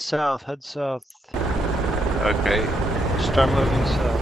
South, head south. Okay. Start moving south.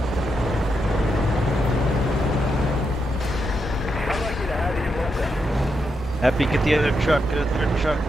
Happy, get the other truck, get a third truck.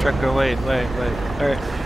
Trucker, wait, wait, wait. Alright.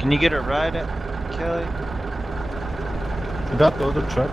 Can you get a ride Kelly? I got the other truck.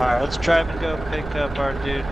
Alright, let's drive and go pick up our dude.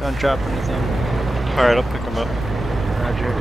Don't drop anything. Alright, I'll pick him up. Roger.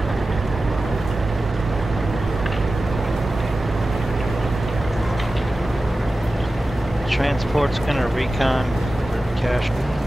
Transport's gonna recon for cache.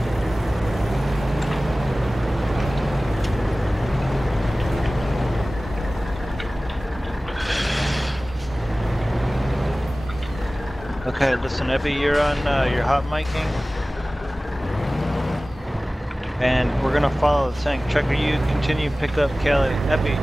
Okay, listen, Ebby, you're on uh, your hot miking. And we're gonna follow the tank. Checker, you continue pick up Kelly. Ebby,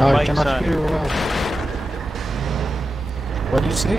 I Mike's cannot on. hear well. What do you say?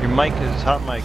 your mic is hot mic.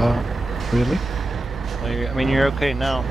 Uh, really? Well, you're- I mean, you're okay now.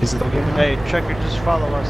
Is it okay now? Hey, Checker, just follow us.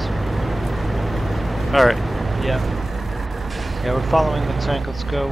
Alright. Yeah. Yeah, we're following the tank. Let's go.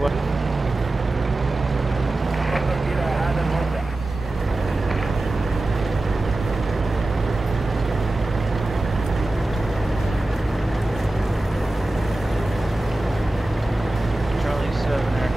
Charlie 7 there.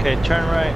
Okay, turn right.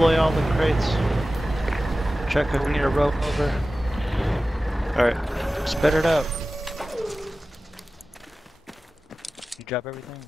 Deploy all the crates. Checker, we need a rope over. Alright. Spit it out. You drop everything?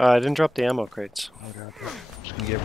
Uh, I didn't drop the ammo crates. I'll drop it. Just gonna give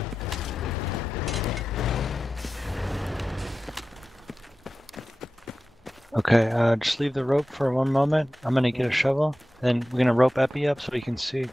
Okay, uh, just leave the rope for one moment. I'm gonna get a shovel, then we're gonna rope Epi up so he can see.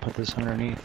Put this underneath.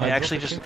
I I actually just it.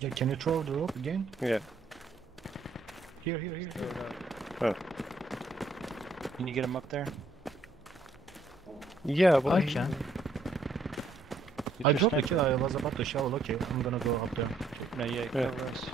Yeah, can you throw the rope again? Yeah. Here, here, here. here. Oh. Can you get him up there? Yeah, well, I can. I dropped the kill. I was about to shovel. Okay, I'm gonna go up there. No, yeah, Yeah. cover us.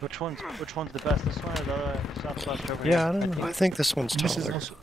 Which one's which one's the best? This one or the other southwest over yeah, I don't know. think I think this one's This is taller. also.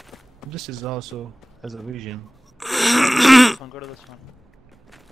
This is also as a vision. this one. Go to this one.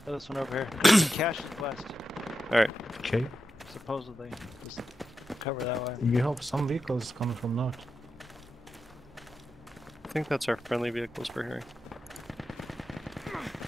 Go to this one over here. Cache is west, Alright. Okay. supposedly. Just cover that way. We have some vehicles coming from north. I think that's our friendly vehicles we're hearing.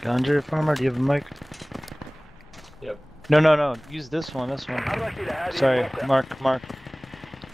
Ganja farmer, do you have a mic? Yep. No, no, no. Use this one. This one. Sorry, Mark. Mark.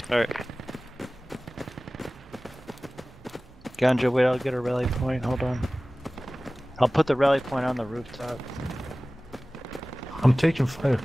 Alright. Ganja, wait. I'll get a rally point. Hold on. I'll put the rally point on the rooftop. I'm taking fire.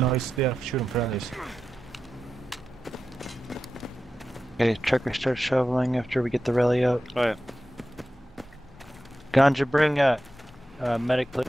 No, it's they are shooting friendlies. Okay, trucker start shoveling after we get the rally out. Oh yeah. Ganja, bring uh, uh medic. please.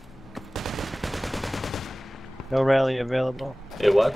No rally available. Hey, what?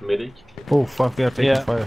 Medic? Oh fuck, they are taking Yeah. fire.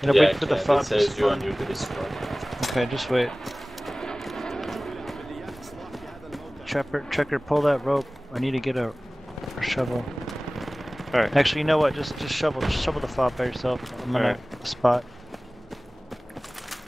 Gonna yeah, wait for the Ken, fob it says you are new to this squad. Okay, just wait. Trapper, checker, pull that rope. I need to get a, a shovel. Alright. Actually, you know what? Just just shovel, just shovel the fob by yourself. I'm gonna Alright. spot.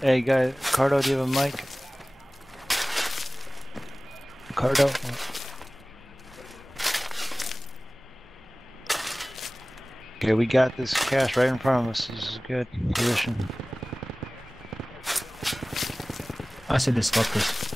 Hey, guy, Cardo, do you have a mic? Cardo. Okay, we got this cache right in front of us. This is a good position. I see this fuckers.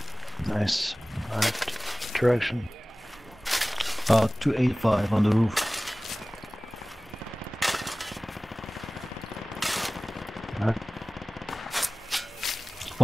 Nice. Alright. Direction. Uh, 285 on the roof.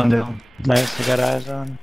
One down. Nice, I got eyes on.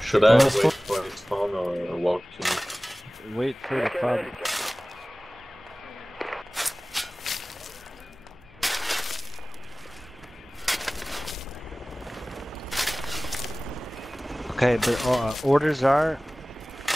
Should I wait that's fine. for it spawn or walk in? Wait for the fob. Okay, but uh, orders are,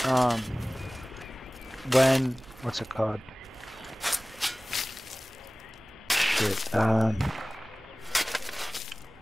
um, when what's it called? Shit. Um,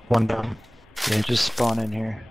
One down. yeah, just spawn in here.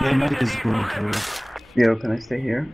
Yeah, medic is going through. Yo, can I stay here?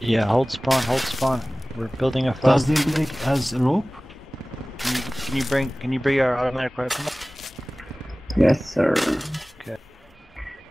Yeah, hold spawn, hold spawn. We're building a fob. Does the medic has a rope? Can you, can you bring can you bring our automatic rifle? Yes, sir. Okay.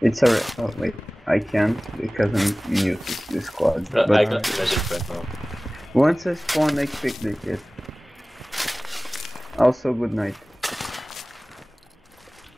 It's a. Oh wait, I can't because I'm new to this squad. Uh, But I got the magic right now. Once I spawn, I pick the kit. Also, good night.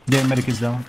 Yeah, medic is down.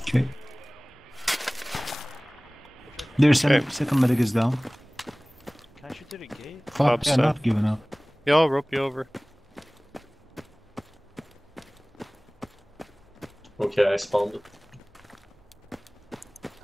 Okay. There's Okay. a second medic is down. Can I shoot through the gate? Fuck, Bob's yeah, not giving up. Yeah, I'll rope you over. Okay, I spawned.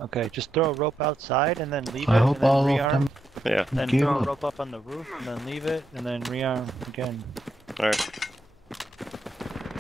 Okay, just throw a rope outside and then leave I it hope and then all rearm. of them Yeah. Then give throw a rope up on the roof and then leave it and then rearm again. Alright.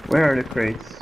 Where are the crates?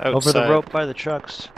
Outside. Over the rope by the trucks.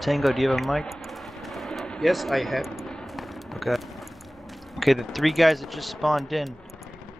Tango, do you have a mic? Yes, I have. Okay. Okay, the three guys that just spawned in,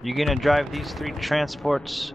you're gonna drive these three transports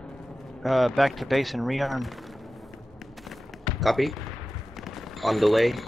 uh, back to base and rearm. Copy. On delay. way.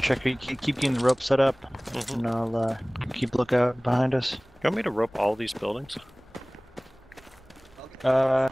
Check, keep, keep getting the rope set up, Mhm. and I'll uh, keep lookout behind us. You want me to rope all these buildings? Uh,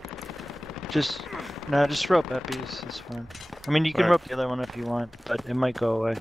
just no, just rope Eppies. It's fine. I mean, you can Alright. rope the other one if you want, but it might go away.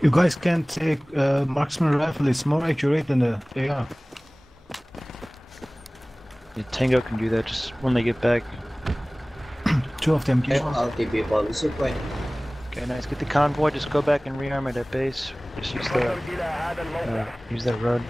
You guys can't take uh, marksman rifle, it's more accurate than the AR. Yeah, Tango can do that just when they get back. Two of them Okay, kill. I'll give you policy point. Okay, nice. Get the convoy. Just go back and rearm it at base. Just use the uh, use that road.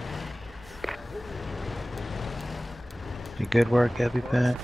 Be good work, EpiPat.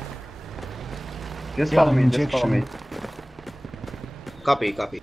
Just follow me. Just follow me. Copy, copy.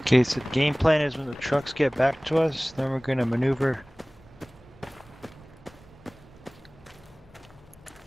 Okay, so the game plan is when the trucks get back to us, then we're gonna maneuver.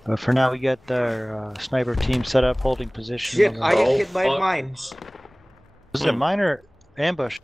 But for now, we got our uh, sniper team set up, holding position. Shit, I the- get Oh, hit by mines. Was it a mine or ambush?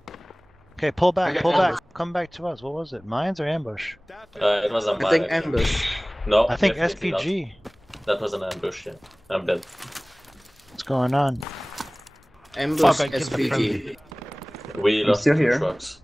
Okay, pull back, got pull back, come back to us. What was it? Mines or ambush? Uh, it was a I think ambush. No, I think definitely not. SPG. That was an ambush, yeah. I'm dead. What's going on? Ambush Fuck, I killed the SPG. We I'm lost still here. trucks.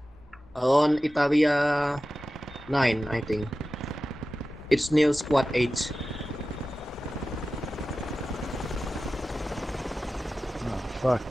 On Italia 9, I think. It's new squad 8. Oh fuck.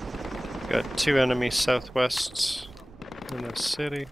Got two enemies southwest in the city.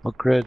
What grid?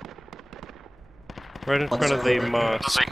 Right in What's front of the that? mosque.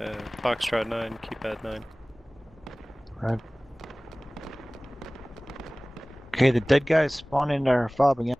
Uh, Foxtrot 9, keypad 9. Right. Okay, the dead guys spawn in our fob again.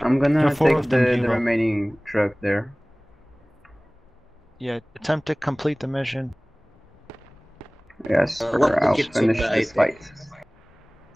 I'm gonna Yeah, take the, the remaining truck there. Yeah, attempt to complete the mission. Yes, Uh, or I'll finish this item? fight.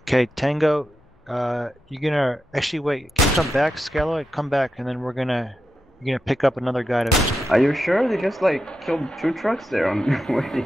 Okay, Tango, uh, you're gonna actually wait. Can you come back, Scalloy? Come back, and then we're gonna you're gonna pick up another guy to. Are you sure they just like killed two trucks there on the way?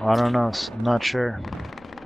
I don't know. s- I'm not sure.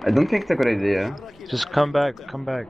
I don't think it's a good idea. Just come back. Come back.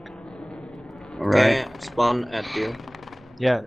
Alright. Okay, spawn at you. Yeah.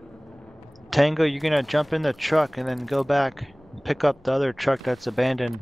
Tango, you're gonna jump in the truck and then go back and pick up the other truck that's abandoned,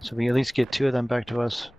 so we at least get two of them back to us.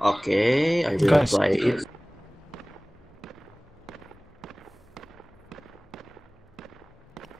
Okay, I will Guys. apply it.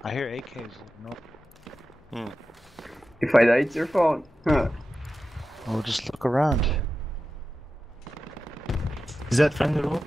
I hear AKs. No. Hmm. If I die, it's your fault. Huh. We'll just look around. Is that friendly rope?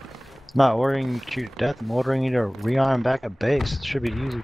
Not ordering you to your death. I'm ordering you to rearm back at base. It should be easy.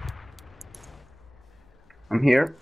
I'm here.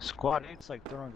Squad 8's like throwing.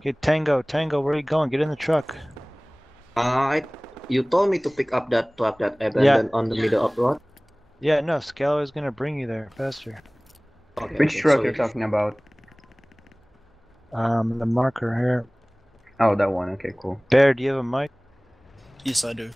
Okay, Tango, Tango, where are you going? Get in the truck. Uh, I, you told me to pick up that truck that abandoned on the middle of road. Yeah, no, Scalaway's gonna bring you there faster. Okay, Which okay, truck so you're talking about? Um, the marker here. Oh, that one. Okay, cool. Bear, do you have a mic? Yes, I do.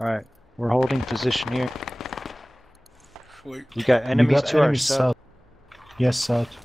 Alright, we're holding position here. Wait. We got We enemies got to our enemies south. south. Yes, south.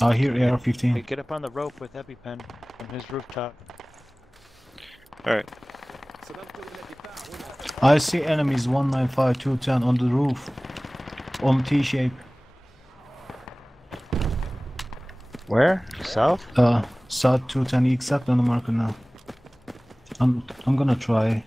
I hear AR-15. get up on the rope with EpiPen from his rooftop. Alright. I see enemies 195, 210 on the roof. On T-shape. Where? South? Uh, south 210 exact on the marker now. I'm I'm gonna try.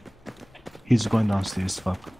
He's going downstairs. Fuck.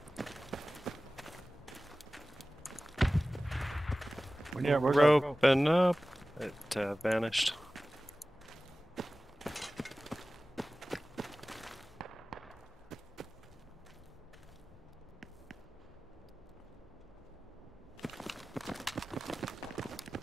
Yeah, we're rope? Roping up. It uh, vanished.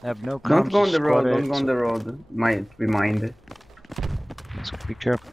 I have no clue. Don't go on the road. Don't go on the road. Might be mined. be careful.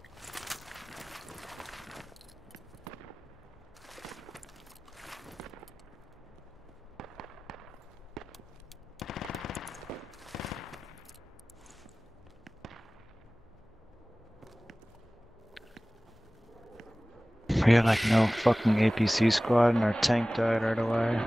Like no fucking APC squad and our tank died right away.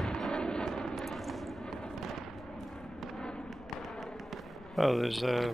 Oh, there's a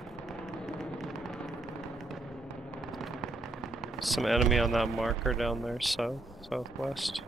some enemy on that marker down there, south, southwest.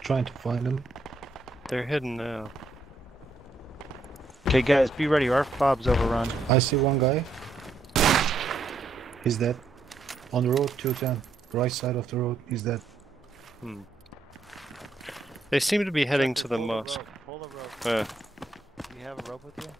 Trying to find them. They're hidden now. Okay guys, be ready, our fob's overrun. I see one guy. He's dead. On the road, 210. Right side of the road, he's dead. Hmm. They seem to be heading to, the mosque. Pull the rope. Uh. Do you have a rope with you?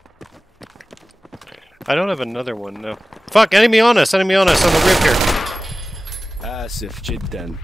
I don't have another one, no. Fuck, enemy on us, enemy on us, on the roof here. Asif jiddan.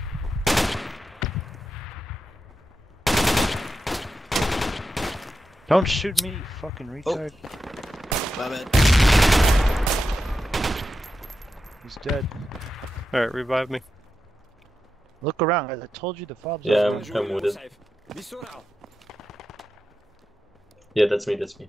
Don't shoot me, fucking oh. retard. Oh. My bad. He's dead. Alright, revive me. Look around, as I told you the fob's Yeah, I'm, I'm with it. Yeah, that's me, that's me.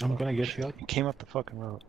I'm gonna get you out. You came up the fucking road.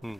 Hmm.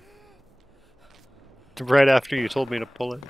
Right after you told me to pull it.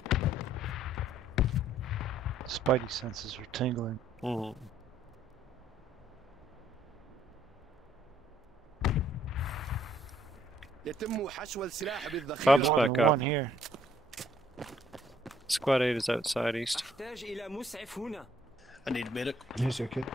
Spidey senses are tingling. Mm -hmm. يتم حشو السلاح Fab's بالذخيرة. back One, up. one here. Squad 8 is outside east. أحتاج إلى مسعف هنا. I need medic. Here's your kid.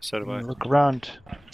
So do I. Look around.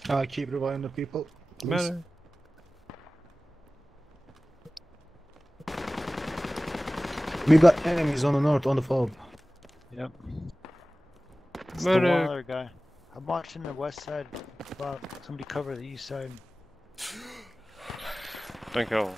I keep reviving the people. please. Matter. We got enemies on the north, on the fob. Yep. It's the one Medic. other guy. I'm watching the west side. Bob, somebody cover the east side. Thank you.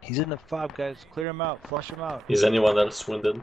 He's in the fob, guys. Clear him out. Flush him out. Is anyone else wounded?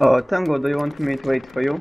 Oh, Tango, do you want me to wait for you?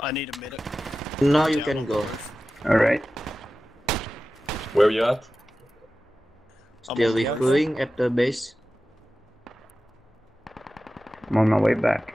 I need a medic. Now you Down can go. Alright. Where are you at? Still on the refueling at the base. I'm on my way back.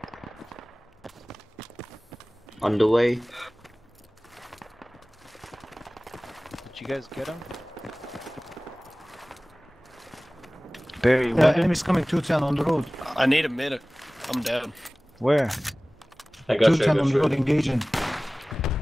On the way. Did you guys get him? Barry, Yeah, what? enemies coming 210 on the road. I need a medic. I'm down. Where? I got you, I 210 on the road, you. engaging.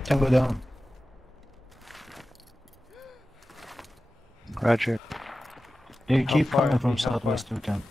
Tango down. Roger. They How keep far? coming from How far? southwest 210.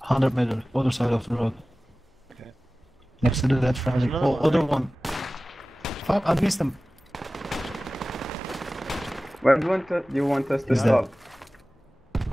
100 meter, other side of the road. Okay. Next to the dead friendly. another Oh, one other there. one. Fuck, I missed them. Where do you want, to, do you want us to Is that- stop?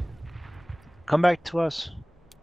Come back to us.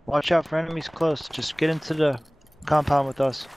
Watch out for enemies close. Just get into the compound with us.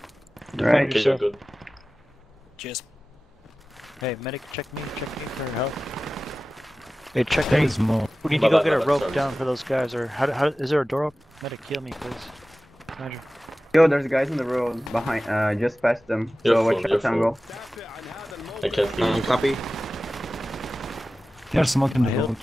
Defend Right. Okay, yourself. good. Cheers. Hey, medic, check me. Check me for help. Hey, check There that. is more. We need to go bye, get a rope sorry. down for those guys, or how, how is there a door open? Medic, heal me, please. Roger. Yo, there's guys in the road behind, uh, just past them. You're so full, watch you're out, Tango. I can't hear Um, you. copy. There's smoke in the I help. road.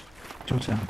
210.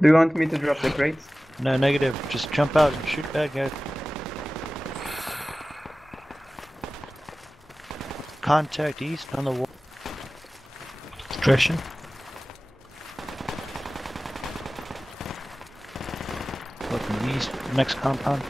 Do you want me to drop the crates? No, negative. Just jump out and shoot bad guys. Contact east on the wall. Traction. Looking east, next compound.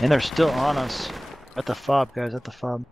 And they're still on us. At the fob, guys, at the fob.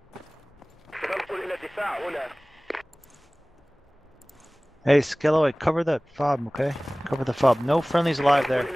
Hey, Skellaway, cover that fob, okay? Cover the fob. No friendlies alive there.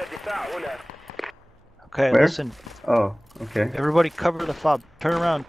Okay, Where? listen. Oh, okay. Everybody cover the fob. Turn around.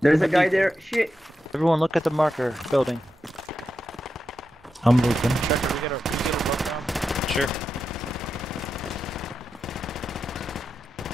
There's a guy there. Shit. Everyone look at the marker building. I'm looking. Checker, we get a, we get a look down. Sure.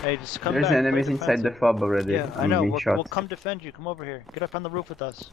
Hey, just come There's back. enemies inside the fob already. Yeah, I know. We'll, shot. we'll come defend you. Come over here. Get up on the roof with us.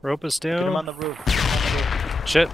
Rope is Get him on down. the roof. Get him on the roof. Shit.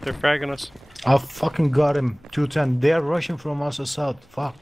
They're fragging us. I fucking got him. 210. They're rushing from us south. Fuck.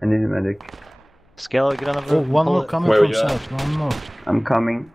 I need a medic. Scalo, get on the oh, roof. Oh, and one pull more coming Where from you at? south. One more. I'm coming.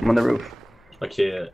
I'm on the roof. Okay,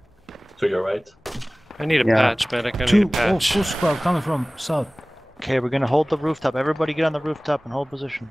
to your right. I need a Yeah. patch, medic. I need a Two. Oh, full squad coming from south. Okay, we're gonna hold the rooftop. Everybody get on the rooftop and hold position.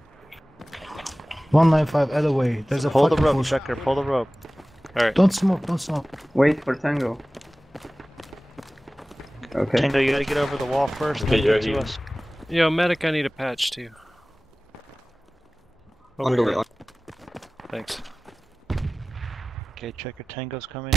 195 other way. There's a Pull the rope, full- Checker. Pull the rope. Alright. Don't smoke. Don't smoke. Wait for Tango. Okay. Tango, you gotta get over the wall first. Okay, you're to us. Yo, medic, I need a patch too. On the here. Thanks. Okay, Checker. Tango's coming.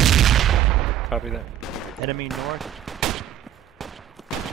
Copy that. Enemy north.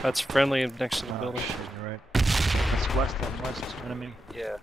That's friendly next to the Oh, building. shit, you're right. That's west and west. Enemy. Yeah.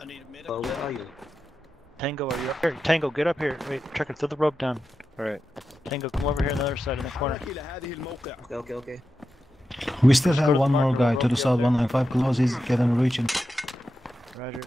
I need a medic. Uh, where are you? Tango, are you up here? Tango, get up here. Wait, Checker, throw the rope down. Alright. Tango, come over here on the other side in the corner. Okay, okay, okay. We still have one more guy to the south. 195 close. He's getting reaching. Roger.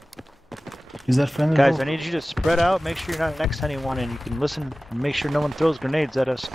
Is that friendly? Guys. I need you to spread out. Make sure you're not next to anyone, and you can listen. And make sure no one throws grenades at us.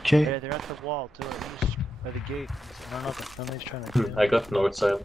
Okay. Yeah, they're at the wall too. They're just by the gate. I don't know if the friendly's trying to get. I got north side.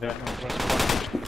They're at northwest corner.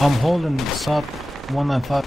I'm holding south 195.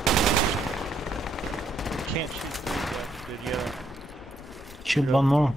You can't shoot through that, dude. Yeah. Shoot one more.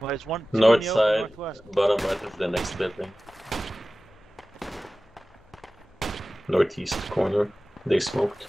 Well, there's one. North in the open, side, Northwest. bottom right of the next building. Northeast corner. They smoked.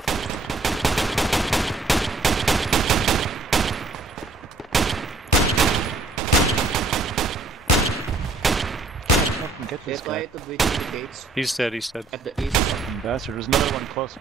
Get this guy guy. at the the gates. He's dead, he's dead. At the east. Fucking bastard. There's another one close.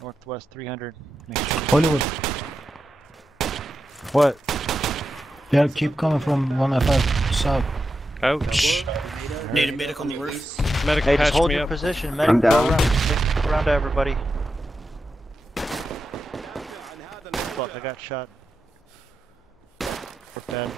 Northwest 300. Make sure. Hollywood. What? Yeah, keep coming from 195 south. Ouch. Need a medic on the roof. Medic Hey, just hold me your up. position. Medic, I'm go down. Around, Take- around to everybody. Fuck, I got shot. We're bad.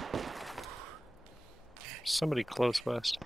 Somebody close west.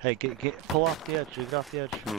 Hey, get get pull off the edge. Get off the edge. Hmm.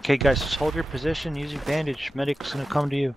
Okay, guys, just hold your position. Use your bandage. Medic's gonna come to you.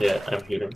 Yeah, I'm healing.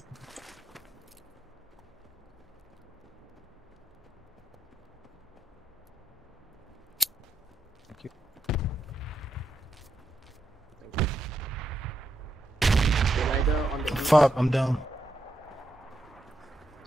Grenadier on the east. Fuck, I'm down.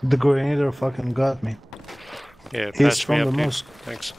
The grenadier fucking got me. Yeah, He's patch me from up, the dude. mosque. Thanks.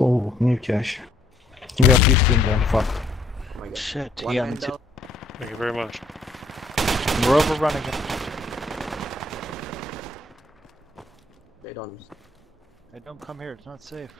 Oh, new cache. You got 15 then, fuck. Oh my god. Shit, One yeah, man me too. down. Thank you very much. We're overrunning it. They don't. Hey, don't come here. It's not safe.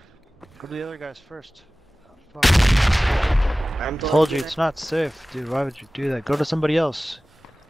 Go to the other guys first. Oh, fuck. I'm Told you it's not safe, dude. Why would you do that? Go to somebody else.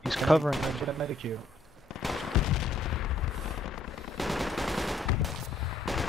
He's covering. I, Get a medic here.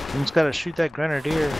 Someone's gotta shoot that grenadier.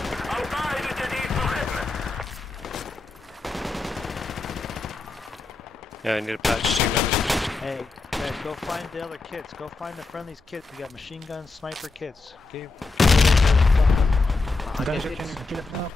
Yeah, I need a patch too. Medic. Hey, guys, go find the other kits. Go find the friendly's kits. We got machine guns, sniper kits. Okay. I Guys, get it. you get now?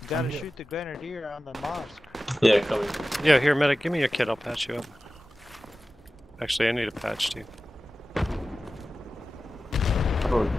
You gotta shoot the grenadier on the mosque. Yeah, coming. Yeah, here, medic. Give me your kit. I'll patch you up. Actually, I need a patch too. Oh,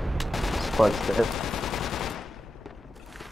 squad's dead.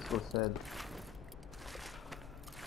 So sad.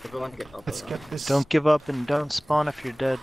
Everyone get up. Let's get this. Don't give up and don't spawn if you're dead.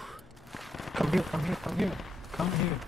Come here, come here, come here. Come here.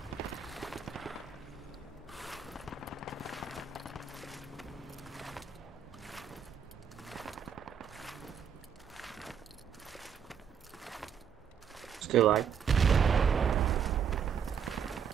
Still alive.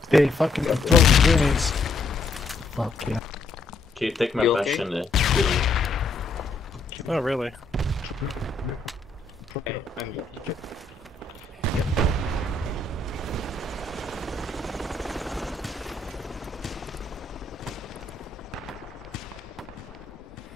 They fucking throw grenades. Fuck yeah. Okay, take my You patch okay? and uh, heal. Oh, really? Okay, I'm dead.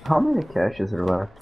How many caches are left?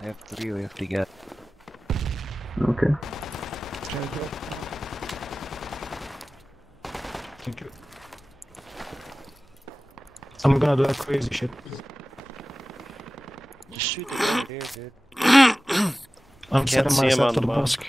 I have three we have to get. Okay. Thank you. I'm gonna do a crazy shit. Just shoot the grenadier, dude. I'm Can't setting see him myself on to the the mosque. mosque.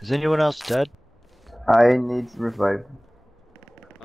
Is anyone else dead? I need revive. Uh,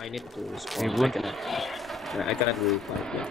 I need to spawn. Hey, I would- cannot. Yeah, I cannot revive yet.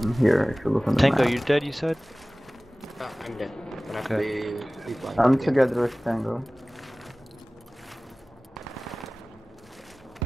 I'm here if you look on the Tango, map. you dead, you said? Ah, I'm dead. Cannot Okay. be revived. I'm yet. together with Tango.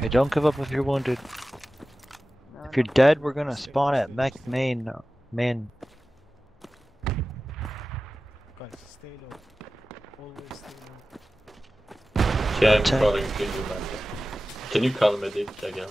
Hey, don't give up if you're wounded. If you're dead, we're gonna spawn at Mech Main. uh, Main. Guys, stay low. Always stay low. Okay, I'm Tank. crawling to you, man. Can you call medic again?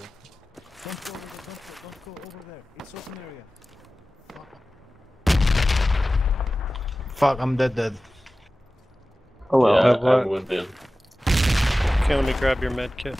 Don't go over there, don't go, don't go over there. It's open area. Fuck. Fuck, I'm dead dead. Oh well. yeah. I'm wounded. Okay, let me grab your med kit.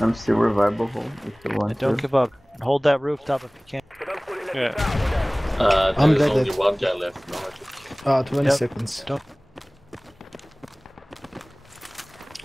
I'm still revivable if you And want don't to. give up. Hold that rooftop if you can. Yeah. Uh, I'm there's dead, only dead. one guy left now, I think. Ah, 20 Yep. seconds. Don't-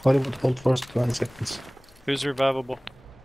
Hollywood hold first 20 seconds. Who's revivable?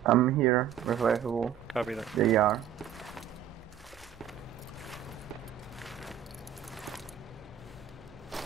I'm here, revivable. Copy that. They are.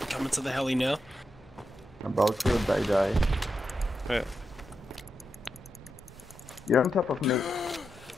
Coming to the heli now. About to die die. Yeah. You're on top of me.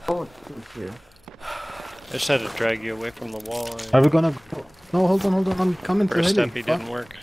Oh, it's here. I just had to drag you away from the wall. Are we gonna go? No, hold on, hold on. I'm coming to First heli. step he didn't work.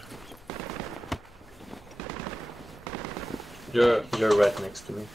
You're you're right next to me.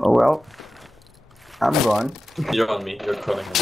Oh well. I'm gone. You're on me. You're crawling on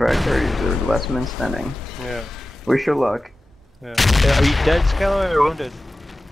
me. Tracker is the last man standing. Yeah. Wish you luck. Yeah. Are you dead, Skylar, or wounded?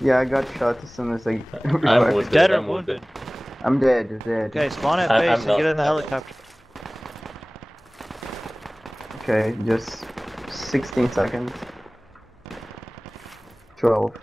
Yeah, I got shot as soon as I I'm wounded. Dead or I'm wounded. wounded? I'm dead, dead. Okay, spawn at base I'm and not- get in the helicopter. Okay, just 16 seconds. 12.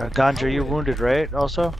Uh, Ganja, you're wounded, right? Also?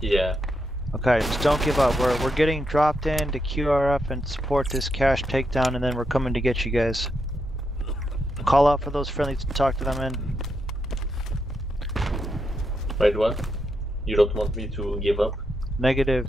Yeah. Okay, just don't give up. We're we're getting dropped in to QRF and support this cache takedown, and then we're coming to get you guys. Call out for those friendlies to talk to them in. Wait, what? You don't want me to give up? Negative.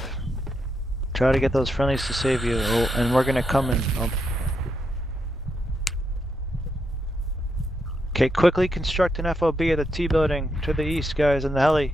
Try to get those friendlies to save you, oh, and we're gonna come in. Oh. Okay, quickly construct an FOB at the T building to the east, guys, in the heli.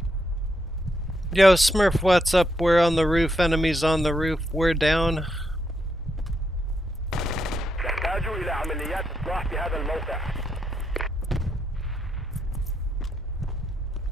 Yo, Smurf, what's up? We're on the roof. Enemies on the roof. We're down.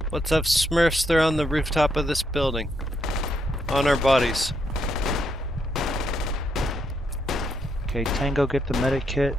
What's up, Smurfs? They're on the rooftop of this building. On our bodies. Okay, Tango, get the medikit.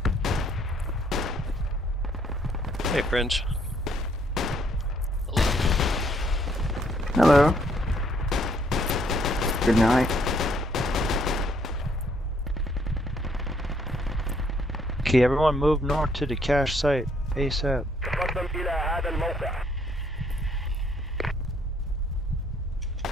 Hey, Fringe. Hello. Good night. Okay, everyone move north to the cache site ASAP.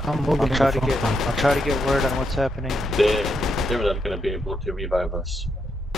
I'm moving. I'll try to get. I'll try to get word on what's happening. They, they're not going to be able to revive us.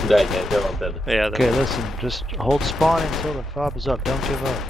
They, yeah, they're all dead. Yeah, Okay, listen, just hold spawn until the fob is up. Don't give up.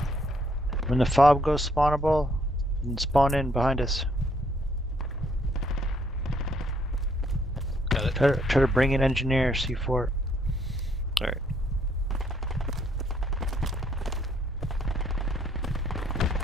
When the fob goes spawnable, then spawn in behind us. Got it. Try to, try to bring in engineer C4. Alright.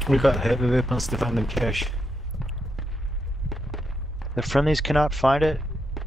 We got heavy weapons defending cache. The friendlies cannot find it.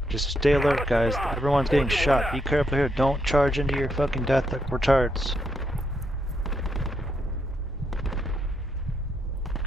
Just stay alert, guys. Everyone's getting shot. Be careful here. Don't charge into your fucking death like retards.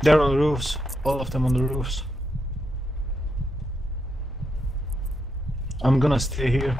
They're on the roofs. All of them on the roofs. I'm gonna stay here.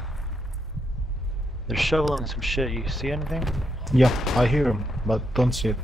They're shoveling some shit. You see anything? Yeah, I hear them, but don't see it.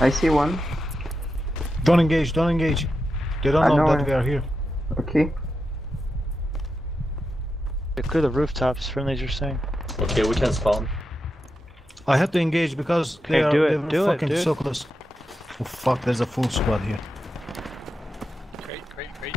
I see one. Don't engage, don't engage. They don't I know, know that it. we are here. Okay. They clear the rooftops. Friendlies are saying. Okay, we can spawn. I have to engage because Okay, they are do it, do fucking dude. so close. Oh fuck, there's a full squad here. Crate, crate, crate.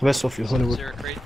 West of you, Hollywood. Zero crate.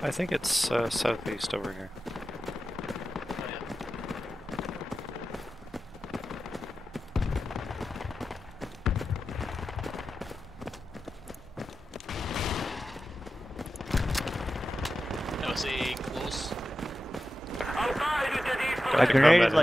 I think it's uh, southeast over here.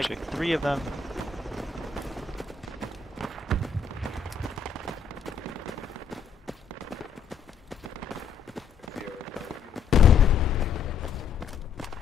Like energy. three of them.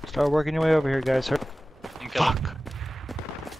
Start working your way over here, guys. Hur- You got Fuck.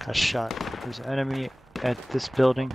Got shot. There's an enemy at this building.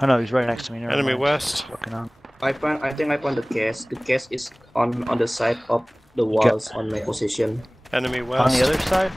Oh no, he's right next to me. Never Enemy mind. west. Working on. I find I think I found the case. The case is on on the side of the walls on my position. Enemy west. On the other side?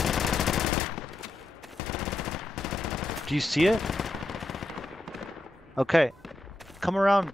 Do you see it? Okay. Come around.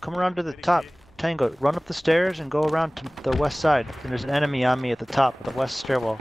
Come around to the top. Tango, run up the stairs and go around to the west side. And there's an enemy on me at the top of the west stairwell.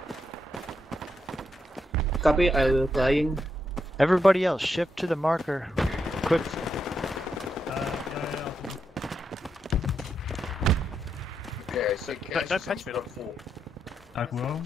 Copy. I will flying. Everybody else, shift to the marker. Quick. Uh, don't, don't touch me. Act well.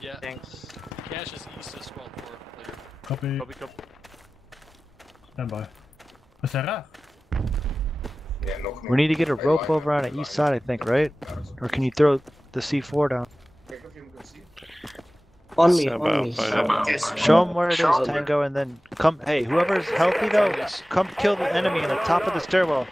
Yeah. Thanks. Cache is east of squad 4 later. Copy. Copy, copy. Stand by. Wat is raar? We need to get a rope over on the east side, I think, right? Or can you throw the C4 down? On me. Stand On me. Yes. Show them where it is, Tango, and then come. Hey, whoever's healthy though, come kill the enemy in the top of the stairwell.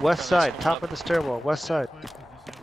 West side, top of the stairwell, west side.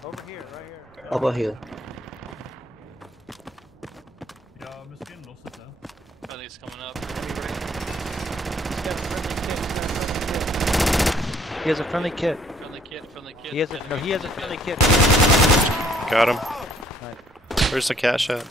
Over here, right here. Over here. Ja, misschien lost het hè. Friendly's coming up. He's got a friendly kit. He's got a friendly kit. He has a friendly kit. Friendly kit, friendly kit. He has a no. He has a friendly kit. Got him. Right. Where's the cache at?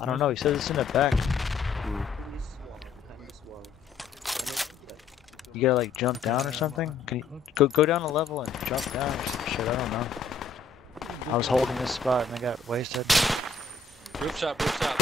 I don't know. He says it's in the back. You gotta like jump down or something. Can you go go down a level and jump down or some shit? I don't know. I was holding this spot and I got wasted. Rooftop, rooftop.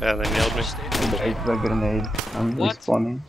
Yeah, they nailed me. Break the grenade. I'm What? respawning.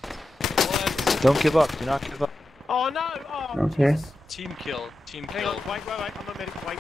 Don't give up. Do not give up. Oh no! Oh. Okay. Team kill. Team kill. Wait, wait, wait. I'm a medic. Wait.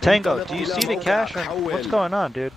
Tango, do you see the cache? What's going on, dude?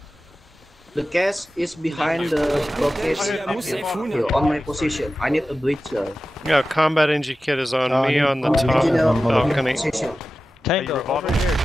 The cache is behind the location on my position. I need a breacher. Uh, yeah, combat NG kit is on me uh, on the top balcony. Tango, over here.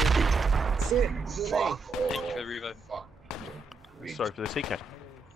The. Sorry for the TK.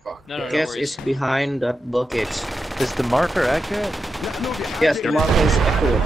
Fuck. No, no, guess no it's behind that bucket. Is the marker accurate? Yes, the marker is accurate.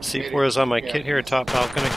C4 is on my yeah. kit here, top balcony.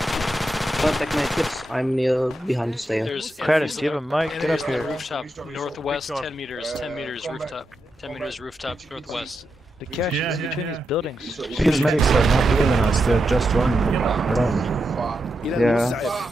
Contact my kits. I'm near behind the stairs. Kratos, do you have a mic? Get up here. Rooftop, northwest, 10 meters, 10 meters, rooftop. 10 meters, rooftop, northwest. The cache yeah, is between yeah. these buildings. These medics are not healing us, they're just running around. Yeah.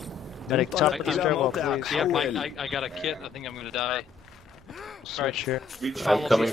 Medic, top of the stairwell, please. Yeah, Mike, I, I got a kit. I think I'm gonna die. Sorry. Sure. Follow I'm coming.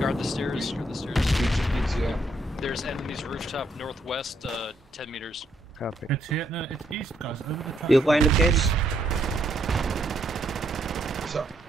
Guard the stairs. Guard the stairs. Yeah. There's enemies rooftop northwest, uh, 10 meters. Copy. It's here. No, it's east, guys. Over the top. You find the kit.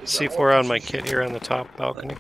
C4 on my kit here on the top balcony.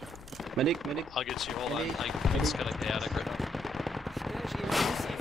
Medic, medic. I'll get you. Hold on. I, it's kind of chaotic right now.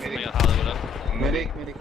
Medic. Medic, medic.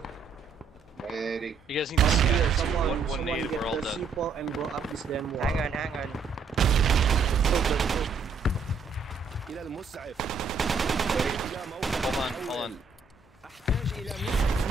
You guys need to scan Here, it. someone, One, one someone nade, get we're all the dead. C4 and blow up this damn wall. Hang on, hang on. إلى المسعف Hold on, hold on.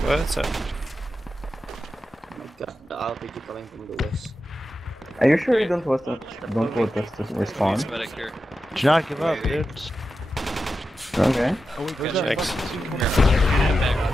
What's up? Got the RPG coming from the west. Are you sure you don't want us, don't want us to Needs respond? medic here. Do not give up, dude. Okay. Where's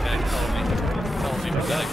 back, come back. Follow me. Follow me, medic.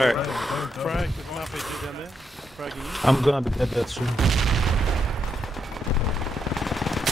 Alright. Frag, there's an RPG down there. Fragging you. I'm gonna be dead that soon.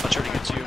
I'll try to get you.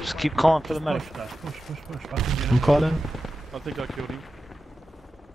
Just keep calling for the medic. Push, push, push, push. I can get I'm calling. I think I killed him.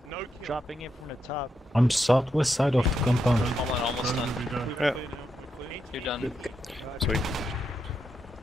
No kill. Dropping in from the top. I'm southwest side of the compound. Hold on, almost done. There we go. Yeah. You're done. Sweet.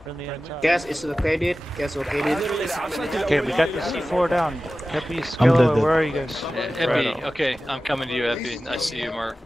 Friendly on. Gas is located. Gas located. Okay, we got the C4 down. Happy, dead, Skello, dead. where are you guys? Epi, okay, I'm coming to you, Epi. I see you, Mark.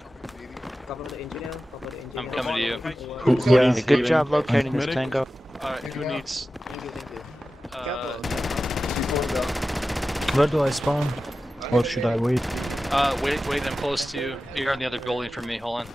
Cover the engineer. Cover the engineer. I'm coming to you. Who, who Yeah. good healing? job locating this Medic? tango. Alright, who needs. Thank you, thank you. Uh, Where do I spawn? Or should I wait? uh, wait, wait, I'm close to you. You're on the other building from me, hold on.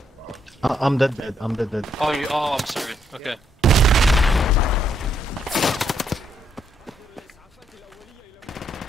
I I'm dead dead, I'm dead dead. Oh, you, oh, I'm sorry. Okay.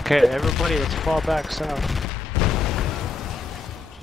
Okay, everybody, let's fall back south.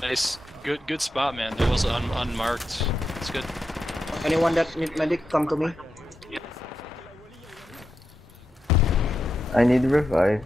Nice. Good good spot, man. There was un unmarked. It's good. Anyone that need medic, come to me. I need revive.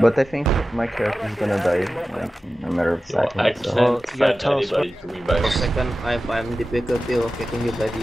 but I think my character is gonna die like, in a matter of seconds. Well, so. well, you gotta tell us. Second, I'm, I'm the bigger deal of getting you buddy.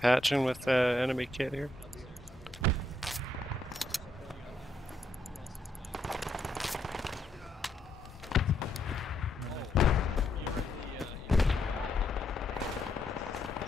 Patching with uh, enemy kit here.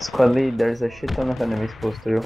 Squad lead, there's a shit ton of enemies close to you.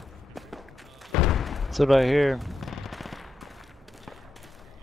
That's what I hear.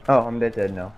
Oh, I'm dead dead now.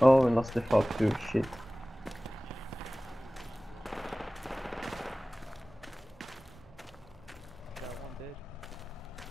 Oh, I lost the fog too, shit.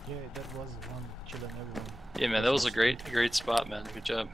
Yeah, that was one killing everyone. Yeah, man, that was a great, great spot, man. Good job.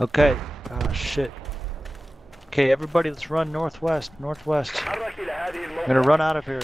Okay. Oh, shit. Okay, everybody, let's run northwest, northwest. I'm gonna run out of here.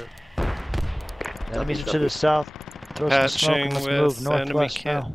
Enemies are to the south. Throw some smoke and let's move northwest now.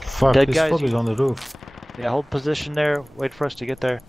Fuck, Dead guys, on the roof. Yeah, hold position there. Wait for us to get there.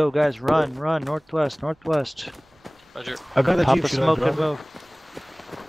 go, guys. Run, run. Northwest, northwest. Roger. I got a Pop jeep. A smoke and move.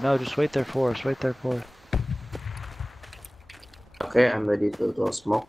No, just wait there for us. Wait there for us. Okay, I'm ready to go smoke.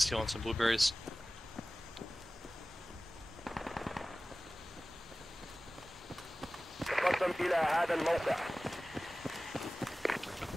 guys stealing some blueberries.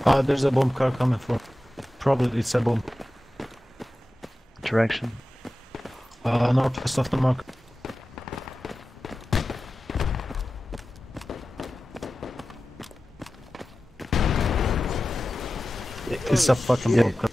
Uh, there's a bomb car coming from. Probably it's a bomb. Direction? Uh, northwest of the mark. It's a fucking bomb car.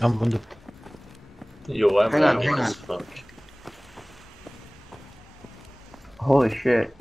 I'm on the Yo, I'm Hang on, hang as fuck. Holy shit.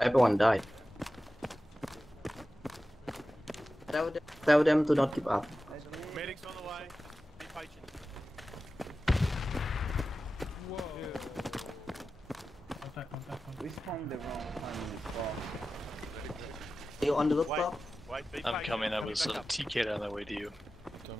Everyone died. Tell them, tell them to not give up. Medics on the way. Be patient. Contact, contact, contact. We spawned the wrong time in the spawn. You on the rooftop? I'm coming, I was back uh. TK'd on the way to you.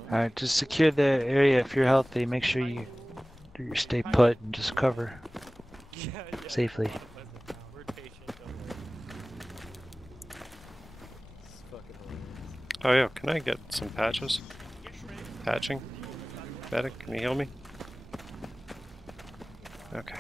Alright, just secure the area if you're healthy. Make sure you do stay put and just cover safely. We're patient, don't worry. Oh yeah, can I get some patches? Patching? Medic, can you heal me? Okay.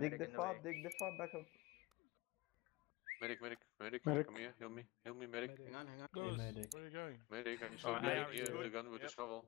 Dig the fob, dig the fob back up. Medic, medic, medic, Medic. come here, heal me, heal me, medic. Hang on, hang on. Ghost, where are you going? Medic, I'm Oh, still I behind know, you, it's the good. gun with Yep. the shovel.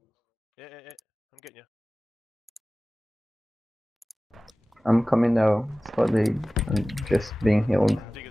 Yeah, yeah, yeah. I'm getting you. Coming now. Slowly. I'm just being healed. Dig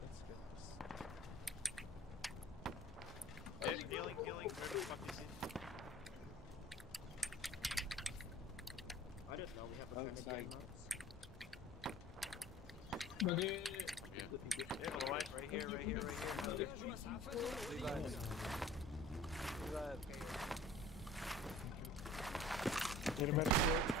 us up.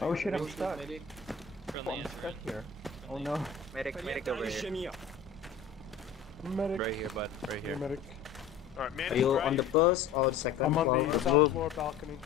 Oh shit, I'm stuck. Oh, I'm stuck here. Oh no. Medic, medic over here. Medic. Right here, bud. Right here. Medic. Alright, medic. Are you on the first or the second floor? I'm on the south floor balcony.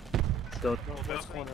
Still. No, that's corner.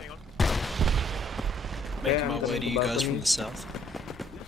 Making yeah, my way to you guys from the south.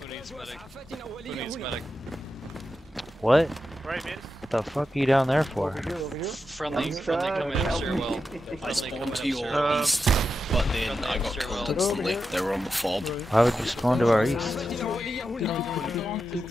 Who needs medic? Who needs medic? What? Right, man. The fuck are you down there for? Over here, over here. Friendly, friendly coming up, sir. Well, I spawned to your east but then I got killed instantly. They were on the fob. Why would you spawn to our east?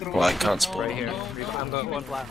Well, I can't spawn. Right here. I'm one black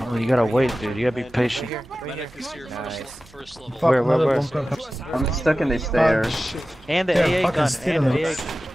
oh, you gotta wait, dude. You gotta be patient. Nice. Where, where, where? I'm stuck in these stairs. And the yeah, AA gun. And the AA gun.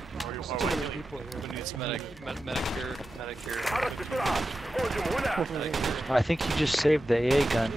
I think he just saved the AA gun.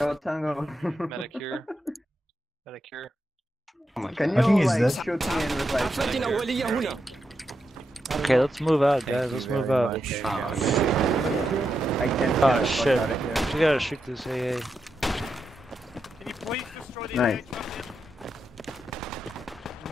Oh, Tango. Medicare. Oh Medic here. Can I think you he's like dead. shoot me and revive Medic. Okay, let's move out, guys. Let's move out. Oh, I can't Oh shit. out. We gotta shoot this AA. Can you please destroy the Nice. engine?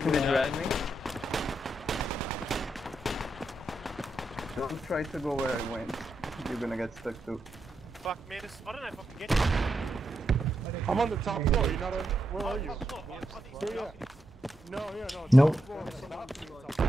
Can you drag me? Don't try to go where I went. You're gonna get stuck too. Fuck, man. This, I don't know if I can get you. I'm on the top floor. You're not on. Where are you? Top floor, man. On Yeah, east yeah. balcony. No, yeah, no. Nope. top floor, on the balcony, top floor.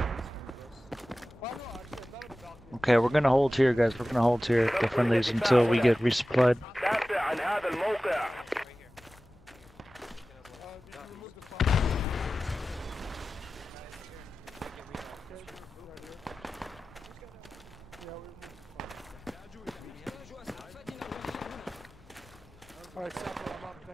No, actually, I'm not on the balcony. Okay, we're gonna hold here, guys. We're gonna hold here at the friendlies until we get resupplied.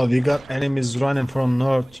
Oh, we got enemies running from north.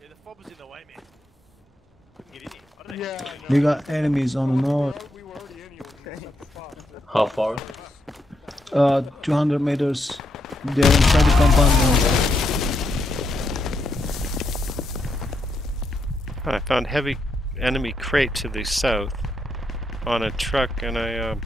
Yeah, the fob was in the way, man. Couldn't get in here. I don't know. Yeah, I. We got enemies on the north. We were already in here when we set the fob. How far? Uh, 200 meters. They're inside the compound. now. I found heavy enemy crate to the south on a truck, and I um,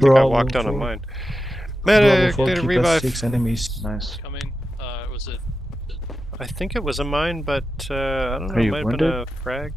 think I walked on a four. mine. Bravo Medic, four, need a revive. Six enemies. Nice. Coming. Uh, was it? I think it was a mine, but uh, I don't know. Are It you might have been a frag.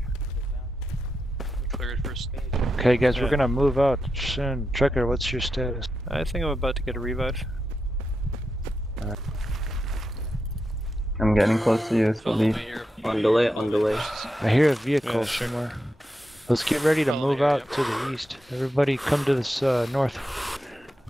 Clear it first. Okay, guys, Yeah. we're gonna move out soon. Trekker, what's your status? I think I'm about to get a revive. I'm getting close to you, so Follow leave. On the way, on the way. I hear a vehicle Yeah, sure. somewhere. Let's get ready to Follow move out to the east. Everybody, come to this uh, north,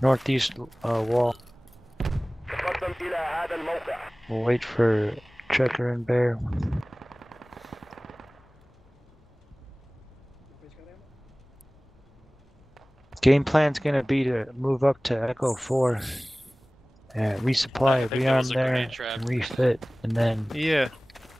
northeast uh, wall. We'll wait for Checker and Bear. Game plan's gonna be to move up to Echo 4 and resupply beyond there, and refit, and then yeah,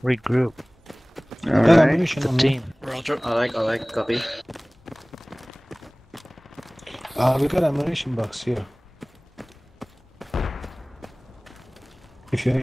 regroup. All right. The team. Roger. I like, I like, copy. Uh, we got ammunition box here. If you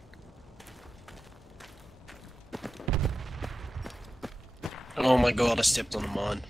Oh my god, I stepped on a mine.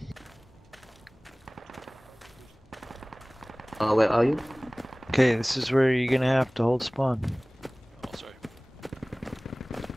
Uh, where are you? Okay, this is where you're gonna have to hold spawn. Oh, sorry.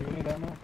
you need ammo?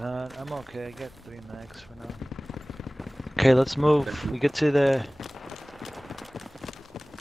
Uh, I'm okay. I got three mags for now. Okay, let's move. We get to the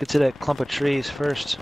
Get to that clump of trees first.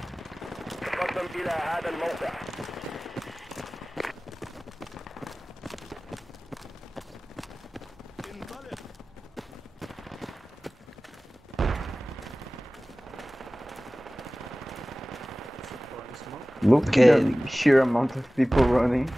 Look okay. at the sheer amount of people running.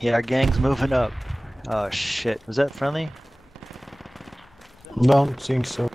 Yeah, our gang's moving up. Oh shit, was that friendly? Don't think so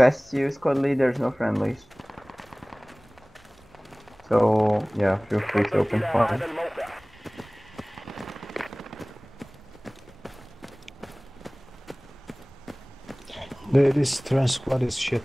fast you squad leaders, no friendlies. So yeah, feel free to open fire. This trans squad is shit.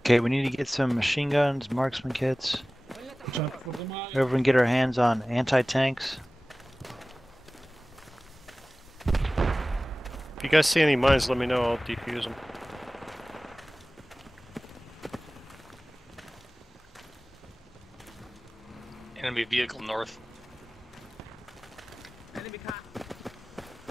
Okay, we need to get some machine guns, marksman kits. Everyone get our hands on anti-tanks. If you guys see any mines, let me know. I'll defuse them. Enemy vehicle north.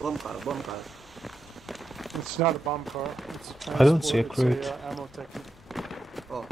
Bomb car, bomb car. It's not a bomb car. It's a I don't see a crate. It's a, uh, ammo technique. Oh,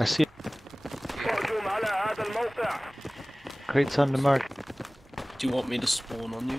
I see. Crates on the mark. Do you want me to spawn on you?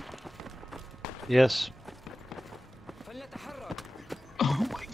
Yes. Oh my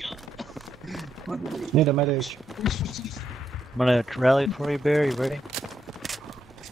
god. Need a medic. I'm gonna rally for you, Bear. You ready?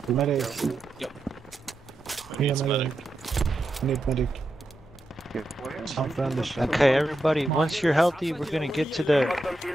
Medic. Yep. I need medic. I need medic. I'm friendly. Okay, everybody. Once you're healthy, we're gonna get to the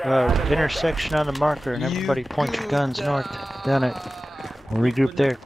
uh, intersection on the marker, and everybody point your guns north. Down it. We'll regroup there.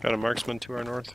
Got a marksman to our north.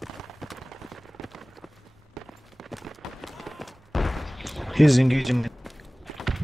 He's engaging.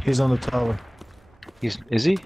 He's on the tower. He's is he?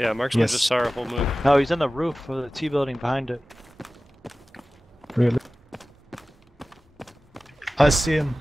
Yeah, marksman Yes. just saw our whole move. No, he's on the roof of the T building behind it. Really? I see him.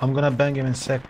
I'm gonna bang him in sec.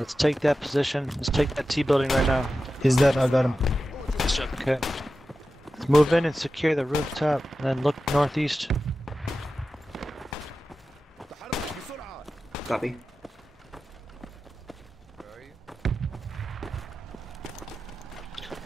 Let's take that position. Let's take that T building right now. He's dead. I got him. Nice. Okay. Let's move in and secure the rooftop, and then look northeast. copy.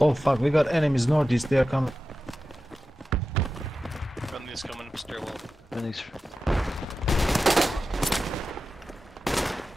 Oh fuck, we got enemies northeast. They are coming. Friendly's coming up stairwell. And these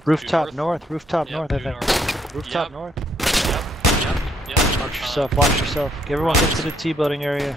rooftop north? north, rooftop Yep, north, I think. north. Rooftop Yep. north. Yep, yep, yep. Watch yourself, watch yourself. Everyone get to the T building area.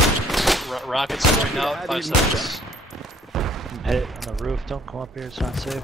Ro- rockets going out. Five seconds. Hit it on the roof. Don't come up here, it's not safe.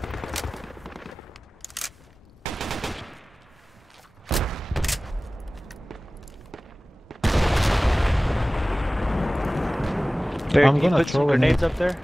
Barry, I'm can gonna put throw a grenades up there?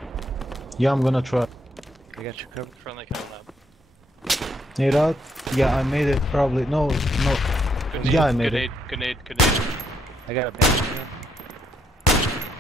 Yeah, I'm gonna try. I got you covered. Friendly kill lab. Nade out. Yeah, I made it probably. No, no. Grenade, Yeah, I made grenade, it. grenade, grenade. grenade. I got a bandage.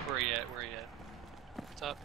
Where are you at? Where are you at? Top.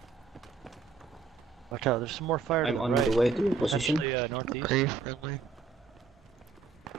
Watch out, there's some more fire I'm the on right. the way to your position. Actually, uh, northeast. friendly.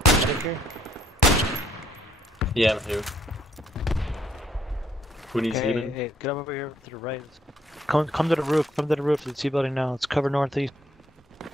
Medic here. Yeah, I'm here. Who needs Okay, hey, healing? hey, get up over here to the right. Come, come to the roof. Come to the roof of the T building now. Let's cover northeast.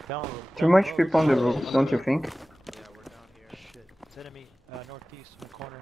Down, Too much people on the roof, don't you think? Yeah, we're down here. Shit, it's enemy uh, northeast in the corner.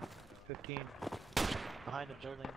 15 behind the building.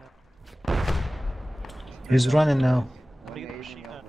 He's running now. What do you machine gun?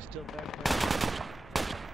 Still back there.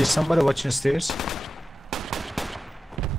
Is somebody watching stairs?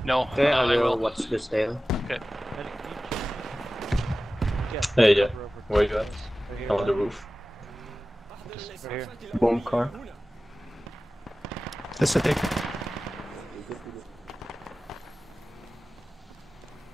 No. Okay, uh, I I will will. watch the stair. Okay. Medic, need- Hey, yeah. Where you at? Right on the roof. Just right here. Bomb car. Let's take.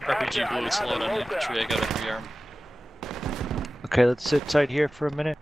RPG bullets load on infantry. I got a rearm. Okay, let's sit tight here for a minute.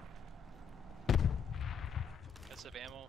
Guys have ammo?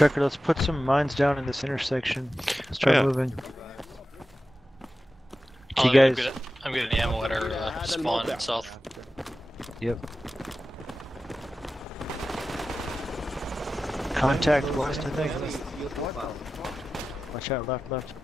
Trekker, let's put some mines down in this intersection. Let's try yeah. moving. Oh, you I'm guys. getting- I'm getting ammo at our uh, spawn south. Yep. Contact west, I think. Watch out, left, left.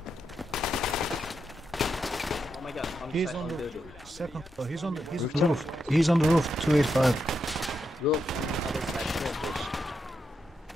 Oh my god, I'm He's on the building. second floor. He's on the he's on the roof. He's on the roof. 285. Roof, other side staircase.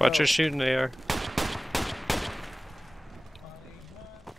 Watch your oh. shooting AR.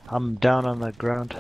I'm down on the ground.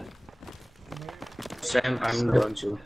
Sam, I'm down too.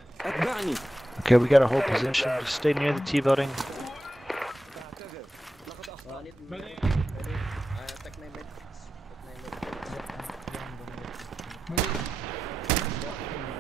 Okay, we got a whole position. Just stay near the T building.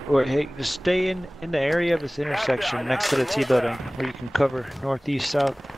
Or hey, just stay in in the area of this intersection next to the T building, where you can cover northeast, south.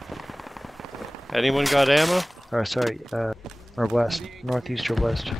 Anyone got ammo? or sorry, uh, or west, northeast or west.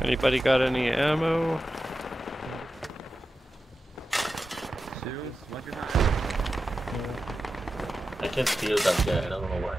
Anybody got any ammo? I can't feel that guy, I don't know why.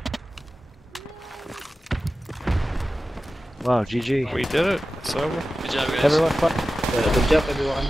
Wow, GG. We did it. It's over. Good job, guys. Everyone, fight. Yeah, good job, everyone.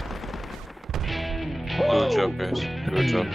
Good job, guys. Good job.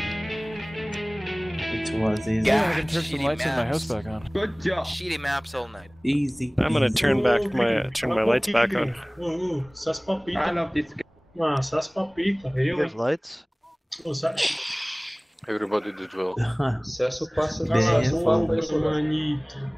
It was easy. Yeah, I can turn some lights in my house back on. Good job. Shitty maps all night. Easy. I'm gonna turn back my turn my lights back on. Ô, ô, essas palpitas. I love this game. Mano, essas palpitas. Eu, There's hein? lights. Ô, sa- Everybody did well. Acesso passa Bem, acesso é papo fogo. aí, Solar. manito.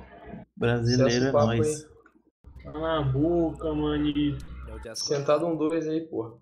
Brasileiro Acesso é papo nóis. Cala a boca, manito. Sentado um dois aí, porra.